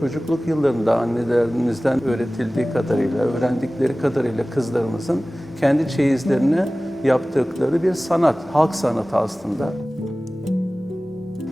Çocukluk yıllarında annelerimizden öğretildiği kadarıyla, öğrendikleri kadarıyla kızlarımızın kendi çeyizlerine yaptıkları bir sanat, halk sanatı aslında.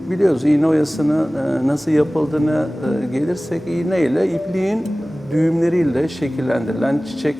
Biliyoruz iğne oyasını e, nasıl yapıldığını e, gelirsek iğneyle, ipliğin düğümleriyle şekillendirilen çiçek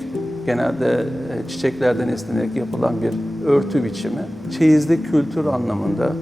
genelde çiçeklerden esinlenerek yapılan bir örtü biçimi. Çeyizlik kültür anlamında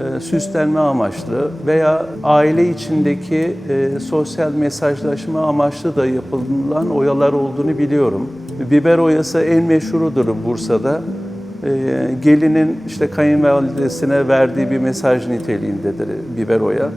e, süslenme amaçlı veya aile içindeki e, sosyal mesajlaşma amaçlı da yapılan oyalar olduğunu biliyorum. Biber oyası en meşhurudur Bursa'da. E, gelinin işte kayınvalidesine verdiği bir mesaj niteliğindedir biber oya.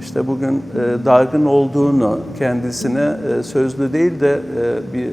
İşte bugün e, dargın olduğunu kendisine e, sözlü değil de e, bir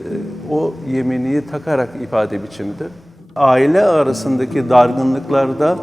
o yeminiyi takarak ifade biçimidir. Aile arasındaki dargınlıklarda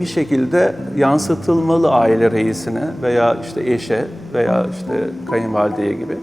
bir şekilde yansıtılmalı aile reisine veya işte eşe veya işte kayınvalideye gibi.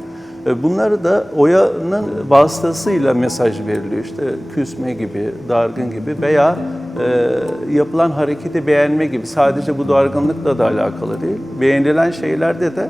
Bunları da oyanın vasıtasıyla mesaj veriliyor. İşte küsme gibi, dargın gibi veya e, yapılan hareketi beğenme gibi. Sadece bu dargınlıkla da alakalı değil. Beğenilen şeylerde de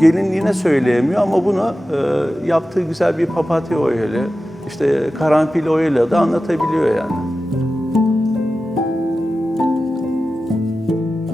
gelin yine söyleyemiyor ama bunu e, yaptığı güzel bir papatya oyuyla, işte karanfil oyuyla da anlatabiliyor yani.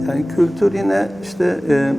Yani kültür yine işte e,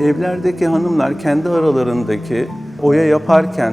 e, evlerdeki hanımlar kendi aralarındaki oya yaparken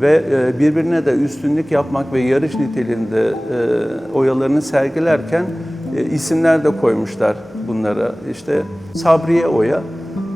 ve e, birbirine de üstünlük yapmak ve yarış niteliğinde e, oyalarını sergilerken e, isimler de koymuşlar bunlara. İşte Sabriye Oya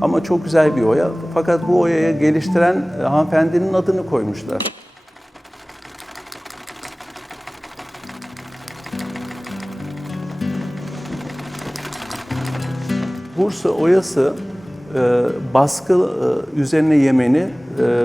ama çok güzel bir oya. Fakat bu oyayı geliştiren hanımefendinin adını koymuşlar. Bursa oyası baskı üzerine yemeni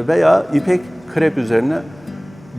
veya ipek krep üzerine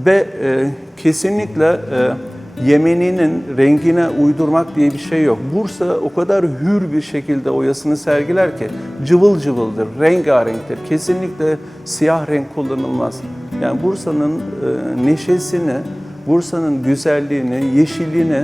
ve e, kesinlikle e, yemeninin rengine uydurmak diye bir şey yok. Bursa o kadar hür bir şekilde oyasını sergiler ki cıvıl cıvıldır, rengarenktir. Kesinlikle siyah renk kullanılmaz. Yani Bursa'nın e, neşesini, Bursa'nın güzelliğini, yeşilliğini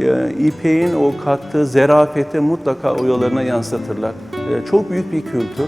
e, İpek'in o kattığı zerafeti mutlaka oyalarına yansıtırlar. E, Çok büyük bir kültür.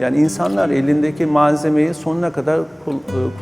Yani insanlar elindeki malzemeyi sonuna kadar e,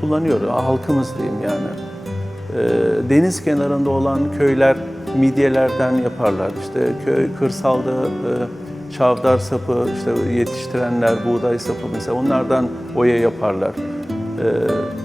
kullanıyor. Halkımız diyeyim yani. E, Deniz kenarında olan köyler midyelerden yaparlar. İşte köy kırsalda e, çavdar sapı işte yetiştirenler buğday sapı mesela onlardan oya yaparlar.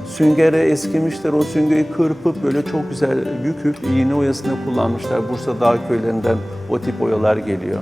Süngere eskimişler. O süngeri kırpıp böyle çok güzel büküp iğne oyasını kullanmışlar. Bursa dağ köylerinden o tip oyalar geliyor.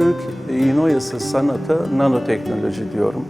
Türk iğne oyası sanatı nanoteknoloji diyorum.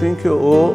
Çünkü o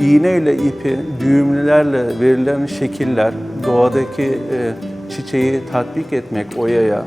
e, iğne ile ipi, düğümlerle verilen şekiller, doğadaki e, çiçeği tatbik etmek oyaya,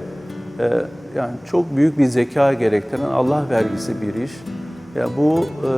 e, yani çok büyük bir zeka gerektiren Allah vergisi bir iş. Ya bu e,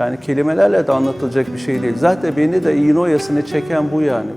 yani kelimelerle de anlatılacak bir şey değil. Zaten beni de iğne oyasını çeken bu yani.